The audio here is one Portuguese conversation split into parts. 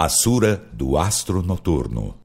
A Sura do Astro Noturno.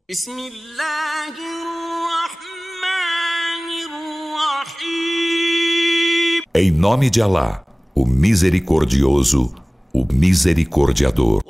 Em nome de Alá, o Misericordioso, o Misericordiador.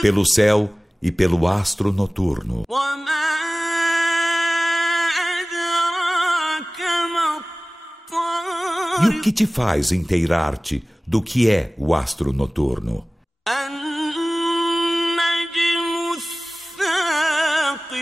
Pelo céu e pelo astro noturno. E o que te faz inteirar-te do que é o astro noturno?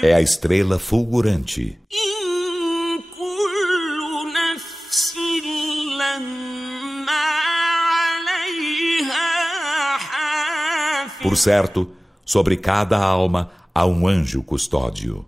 É a estrela fulgurante. Por certo, sobre cada alma há um anjo custódio.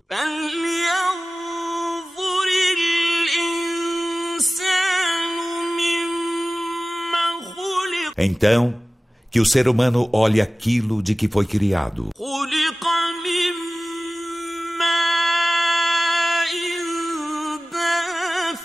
Então, que o ser humano olhe aquilo de que foi criado.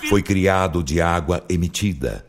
Foi criado de água emitida.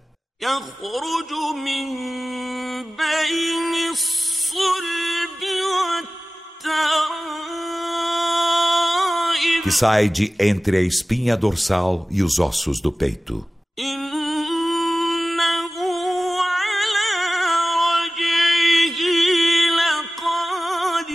Que sai de entre a espinha dorsal e os ossos do peito.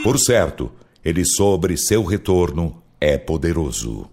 Por certo, ele sobre seu retorno é poderoso.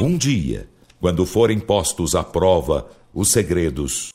Um dia, quando forem postos à prova os segredos,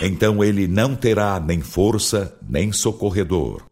então ele não terá nem força nem socorredor.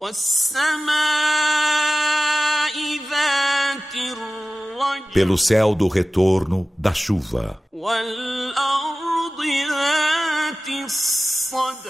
Pelo céu do retorno da chuva.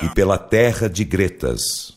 e pela terra de gretas.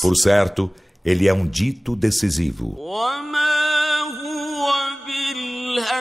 Por certo, ele é um dito decisivo.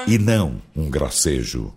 e não um gracejo.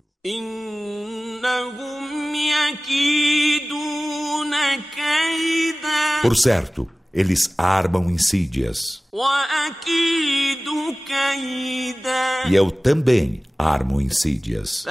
Por certo, eles armam insídias. E eu também armo insídias.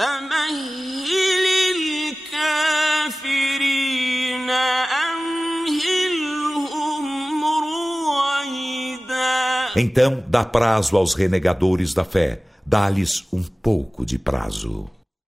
Então dá prazo aos renegadores da fé, dá-lhes um pouco de prazo.